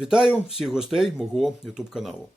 Вітаю всіх гостей мого YouTube каналу.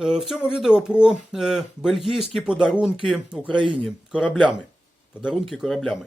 Е, В цьому відео про е, бельгійські подарунки Україні кораблями. Подарунки кораблями.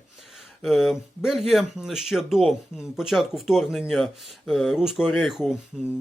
Е, Бельгія ще до початку вторгнення Руського рейху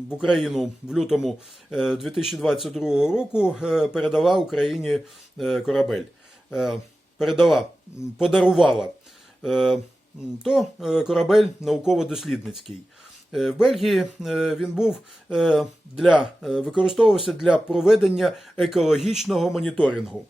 в Україну в лютому е, 2022 року передала Україні корабель. Передала, подарувала. То корабель науково-дослідницький. Е, В Бельгії е, він був е, для використовувався для проведення екологічного моніторингу.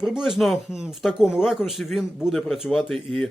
Приблизно в такому ракурсі він буде працювати і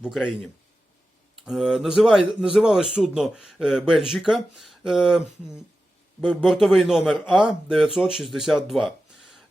в Україні. Називалось судно Бельжіка, бортовий номер А 962.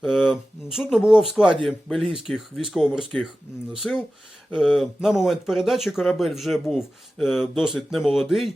Е, Судно було в складі бельгійських військово-морських сил. Е, На момент передачі корабель вже був е, досить немолодий,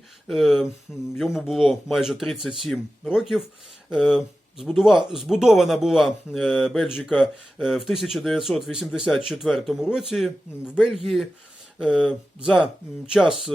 йому було майже 37 років. Збудована була Бельжіка в 1984 році в Бельгії. За час,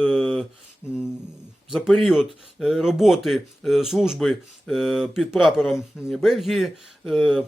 за період е, роботи е, служби е, під прапором Бельгії,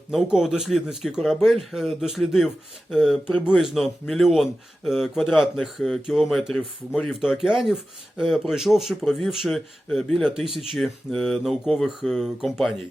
науково-дослідницький корабель дослідив приблизно мільйон квадратних кілометрів морів та океанів, пройшовши, провівши біля тисячі наукових компаній.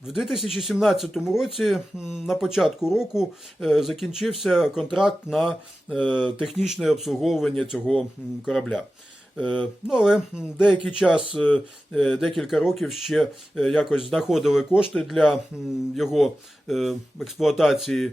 В 2017 році, на початку року, закінчився контракт на технічне обслуговування цього корабля. Е, Ну, але деякий час, е, е, декілька років ще якось знаходили кошти для його експлуатації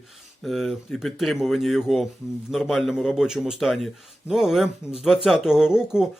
і підтримування його в нормальному робочому стані. Ну, але з 2020 року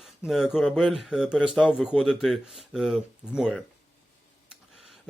корабель перестав виходити в море.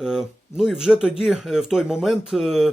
Е, Ну і вже тоді, е, в той момент, е,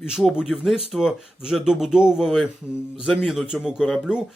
йшло будівництво, вже добудовували заміну цьому кораблю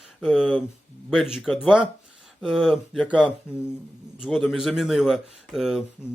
Бельджіка 2, е, яка згодом і замінила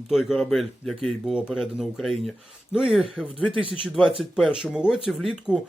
той корабель, який було передано Україні. Ну і в 2021 році влітку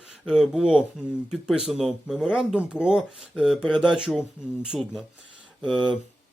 було підписано меморандум про передачу судна.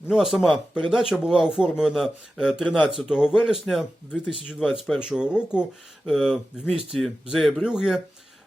Е, Ну, а сама передача була оформлена е, 13 вересня 2021 року е, в місті Зеєбрюге.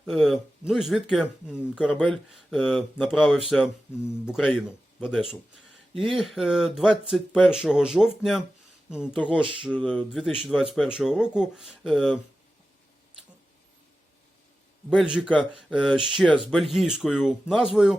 Е, Ну і звідки корабель е, направився в Україну, в Одесу. І е, 21 жовтня того ж е, 2021 року Бельжіка е, ще з бельгійською назвою,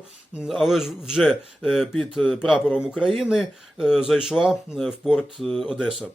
але ж вже е, під е, прапором України зайшла в порт Одеса.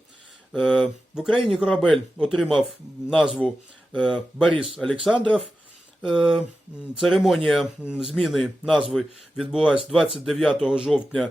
В Україні корабель отримав назву Борис Олександров. Церемонія зміни назви відбулася 29 жовтня,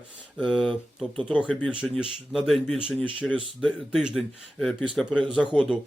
тобто трохи більше ніж на день більше ніж через тиждень після заходу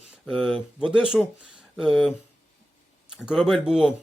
в Одесу. Корабель було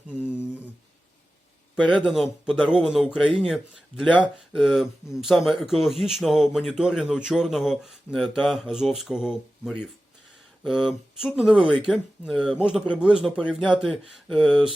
передано, подаровано Україні для е, саме екологічного моніторингу Чорного е, та Азовського морів. Е, Судно невелике, е, можна приблизно порівняти е,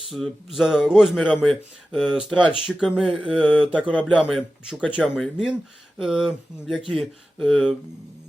за розмірами з тральщиками е, та кораблями-шукачами мін, які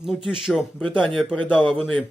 ну, ті, що Британія передала, вони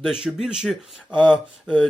дещо більші, а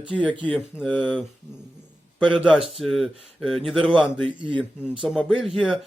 ті, які передасть Нідерланди і сама Бельгія,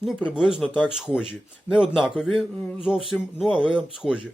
ну, приблизно так схожі. Не однакові зовсім, ну, але схожі.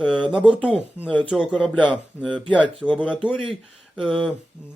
Е, На борту е, цього корабля 5 лабораторій. Е,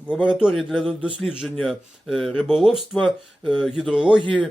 Лабораторії для дослідження риболовства, гідрології,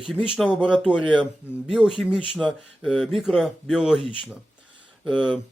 хімічна лабораторія, біохімічна, мікробіологічна.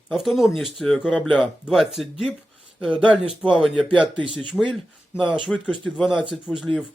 Автономність корабля 20 діб, дальність плавання 5000 миль на швидкості 12 вузлів,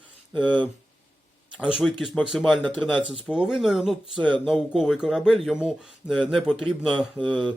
а швидкість максимальна 13,5. Ну, це науковий корабель, йому е, не потрібна е,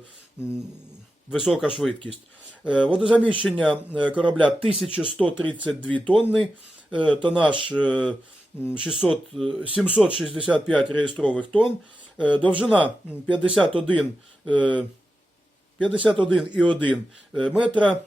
висока швидкість. Е, Водозаміщення корабля 1132 тонни, тонаж 600, е, 765 реєстрових тонн, довжина 51 е, 51,1 метра,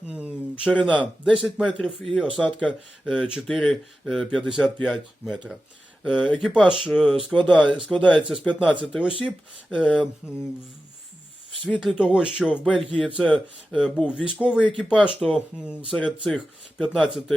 ширина 10 метрів і осадка е, 4,55 метра. Е, Екіпаж е, складається з 15 осіб. Е, В світлі того, що в Бельгії це е, був військовий екіпаж, то серед цих 15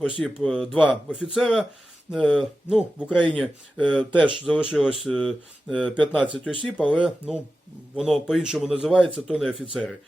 осіб е, два офіцера. Е, Ну, в Україні е, теж залишилось е, е, 15 осіб, але ну, воно по-іншому називається, то не офіцери.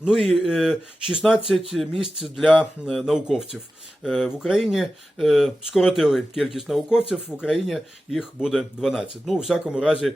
Ну і е, 16 місць для науковців. В Україні скоротили кількість науковців, в Україні їх буде 12. Ну, у всякому разі,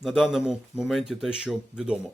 на даному моменті те, що відомо.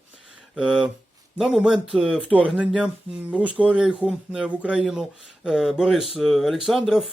На момент е, вторгнення Руського рейху е, в Україну е, Борис Олександров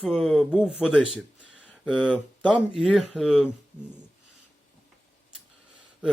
був в Одесі. Там і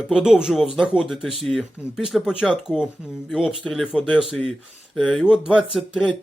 продовжував знаходитись і після початку і обстрілів Одеси. І, от 23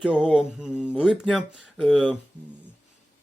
липня е,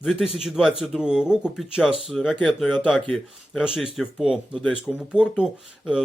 2022 року під час ракетної атаки рашистів по Одеському порту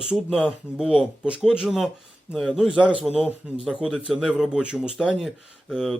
судно було пошкоджено. Е, Ну і зараз воно знаходиться не в робочому стані. Е,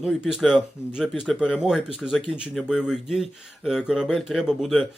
Ну і після вже після перемоги, після закінчення бойових дій, е, корабель треба буде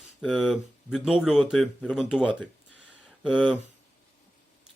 відновлювати, ремонтувати.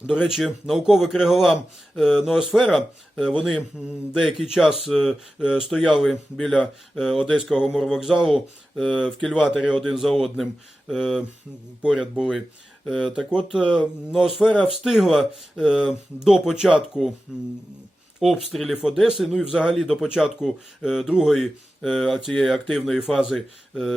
До речі, науковий криголам е, Ноосфера, е, вони деякий час е, стояли біля Одеського морвокзалу в кільваторі один за одним, поряд були. Так от, Ноосфера встигла до початку обстрілів Одеси, ну і взагалі до початку другої цієї активної фази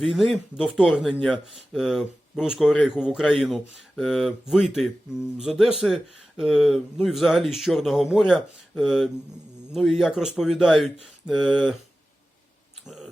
війни, до вторгнення Руського рейху в Україну, е, вийти з Одеси, е, ну і взагалі з Чорного моря. Е, Ну і як розповідають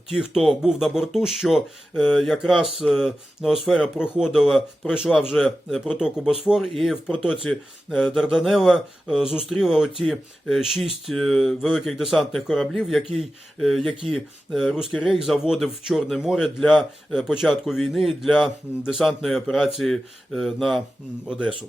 ті, хто був на борту, що е, якраз е, ноосфера проходила, пройшла вже е, протоку Босфор, і в протоці Дарданелла е, зустріла оті шість великих десантних кораблів, які, які Руський Рейх заводив в Чорне море для початку війни, для десантної операції на Одесу.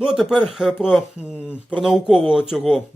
Ну, а тепер е, про, про наукового цього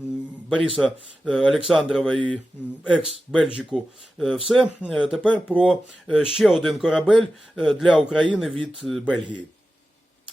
Бориса е, Олександрова і екс-Бельжику е, все. Тепер про ще один корабель для України від Бельгії.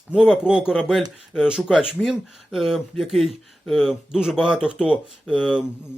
Мова про корабель е, Шукач Мін, е, який е, дуже багато хто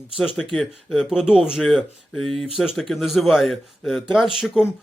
все ж таки продовжує і все ж таки називає тральщиком.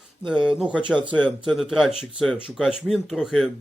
Ну, хоча це, це не тральщик, це шукач мін. Трохи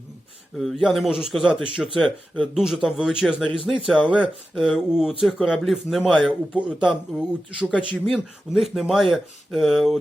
я не можу сказати, що це дуже там величезна різниця, але у цих кораблів немає у там у шукачі мін, у них немає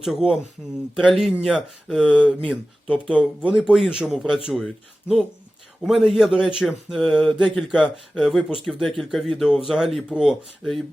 цього траління мін. Тобто вони по-іншому працюють. Ну, у мене є, до речі, е, декілька е, випусків, декілька відео взагалі про, е,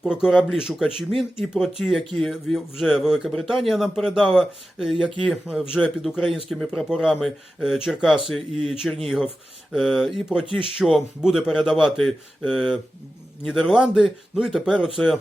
про кораблі шукачі мін і про ті, які вже Велика нам передала, які вже під українськими прапорами Черкаси і Чернігов, і про ті, що буде передавати Нідерланди. Ну і тепер оце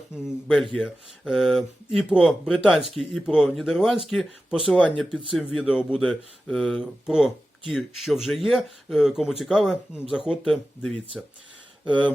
Бельгія. І про британські, і про нідерландські посилання під цим відео буде про ті, що вже є. Е, Кому цікаве, заходьте, дивіться. Е,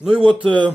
Ну і от е,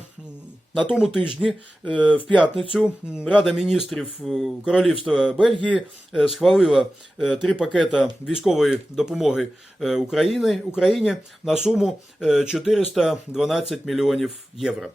на тому тижні, в п'ятницю, Рада міністрів Королівства Бельгії схвалила три пакета військової допомоги України, Україні на суму е, 412 мільйонів євро.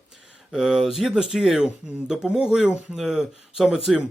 Згідно з цією допомогою, саме цим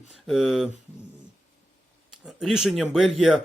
рішенням Бельгія е,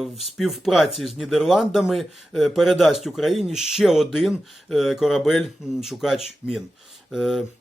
в співпраці з Нідерландами е, передасть Україні ще один е, корабель шукач мін.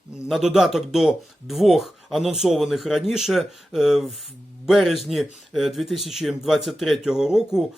На додаток до двох анонсованих раніше в березні е, 2023 року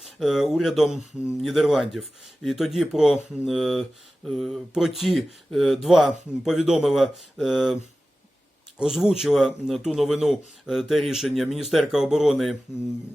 урядом Нідерландів. І тоді про, про ті два повідомила. Озвучила ту новину е, те рішення міністерка оборони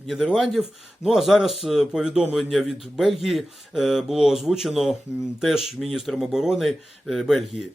Нідерландів. Ну а зараз е, повідомлення від Бельгії е, було озвучено теж міністром оборони Бельгії.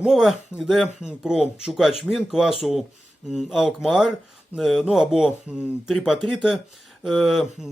Мова йде про шукач мін класу е, ну або Тріпатріте.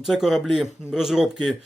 Це кораблі розробки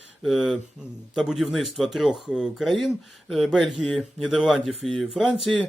та будівництва трьох країн: Бельгії, Нідерландів і Франції.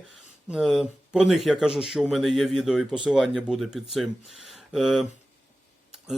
Е, Про них я кажу, що у мене є відео і посилання буде під цим. Е,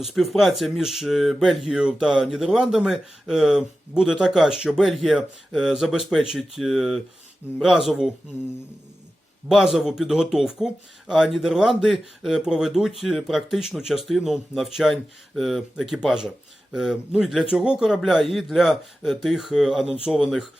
Співпраця між е, Бельгією та Нідерландами буде така, що Бельгія забезпечить разову базову підготовку, а Нідерланди проведуть практичну частину навчань екіпажа. Ну і для цього корабля, і для тих анонсованих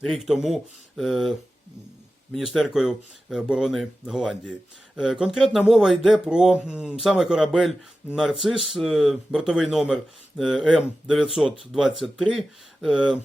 рік тому міністеркою оборони Голландії. Е, Конкретна мова йде про саме корабель Нарцис, е, бортовий номер е, М923. Е,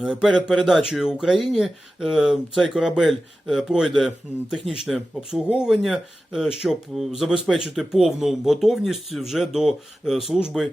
Е, Перед передачею Україні е, цей корабель е, пройде технічне обслуговування, е, щоб забезпечити повну готовність вже до е, служби е,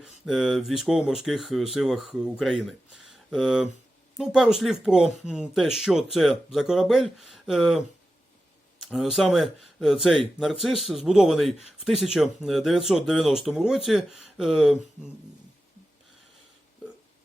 в військово-морських силах України. Ну, пару слів про те, що це за корабель. Е, е, Саме е, цей нарцис збудований в 1990 році.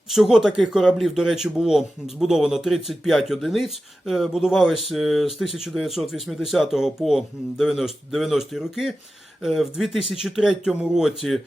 Всього таких кораблів, до речі, було збудовано 35 одиниць. Е, Будувались е, з 1980 по 90 90-ті роки. Е, В 2003 році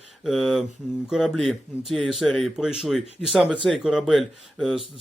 кораблі цієї серії пройшли, і саме цей корабель,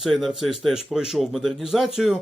цей нарцис теж пройшов модернізацію.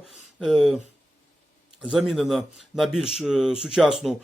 Замінена на більш сучасну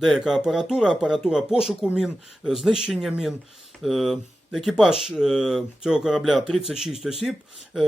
деяка апаратура, апаратура пошуку мін, знищення мін. Е, Екіпаж е, цього корабля 36 осіб,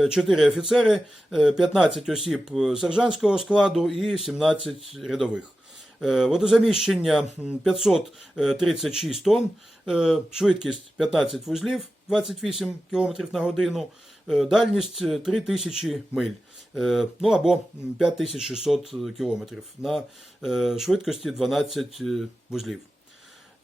4 офіцери, е, 15 осіб сержантського складу і 17 рядових. Е, Водозаміщення 536 тонн, е, швидкість 15 вузлів 28 км на годину, е, дальність е, 3000 миль, е, ну або 5600 км на е, швидкості 12 е, вузлів.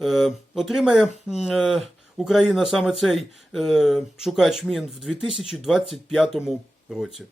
Е, Отримає е, Україна саме цей е, шукач мін в 2025 році.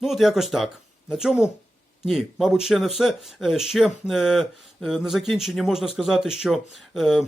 Ну, от якось так. На цьому ні, мабуть, ще не все. Е, Ще е, е, на закінчення можна сказати, що е,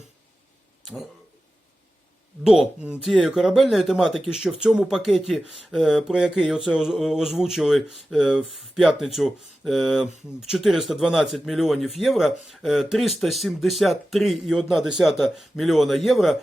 до цієї корабельної тематики, що в цьому пакеті, е, про який оце озвучили е, в п'ятницю е, в 412 мільйонів євро, е, 373,1 мільйона євро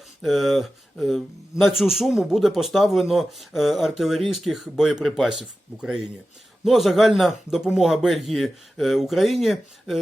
на цю суму буде поставлено артилерійських боєприпасів в Україні. Ну а загальна допомога Бельгії е, Україні е,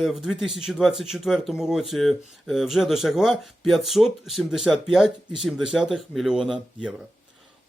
в 2024 році е, вже досягла 575,7 мільйона євро.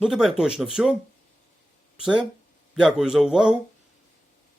Ну тепер точно все. Все. Дякую за увагу.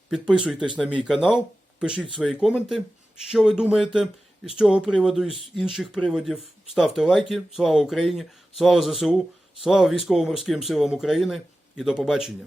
Підписуйтесь на мій канал, пишіть свої коменти, що ви думаєте з цього приводу і з інших приводів. Ставте лайки. Слава Україні! Слава ЗСУ! Слава військово-морським силам України і до побачення!